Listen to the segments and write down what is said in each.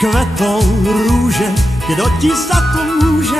kvetou růže, kdo ti za to může,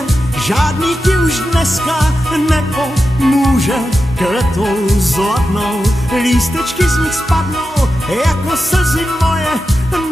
žádný ti už dneska nepomůže. Kvetou zlatnou, lístečky z nich spadnou, jako slzy moje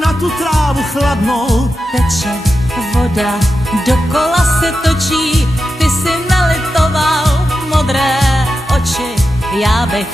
na tu trávu chladnou. Teče voda, dokola se točí, ty si nalitoval modré oči. Já bych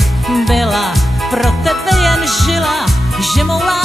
byla pro tebe jen žila, že mou lásku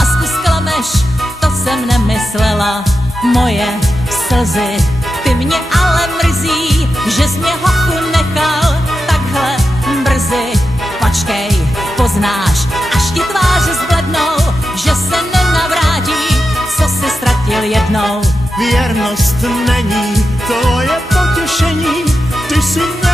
jsem nemyslela. Moje slzy, ty mě ale mrzí, že jsi mě hochu nechal takhle brzy. Počkej, poznáš, až ti tváře zblednou, že se nenavrátí, co si ztratil jednou. Věrnost není, to je potěšení, ty si měla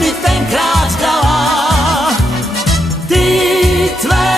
mi tenkrát dala. Ty tvé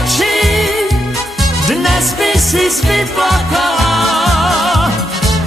oči, dnes by si vyplakala.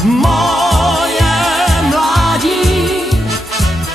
Moje mládí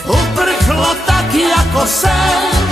uprchlo tak jako sen.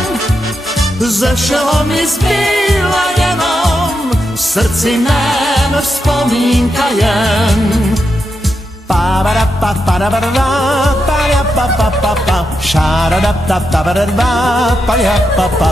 Ze všeho mi zbyla jenom v srdci mém vzpomínka jen. Pa ba da pa pa da ba pa pa pa pa pa sha da da da da ba da da pa ya pa pa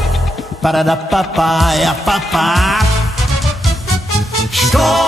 pa da da pa pa ya pa pa Škoda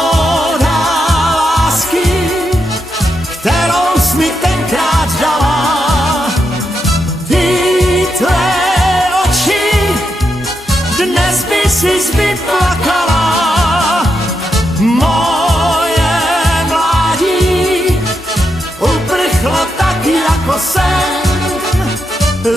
jako sen,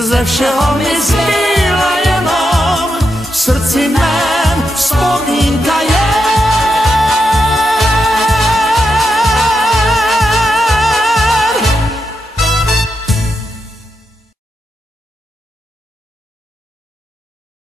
ze všeho mi zbývají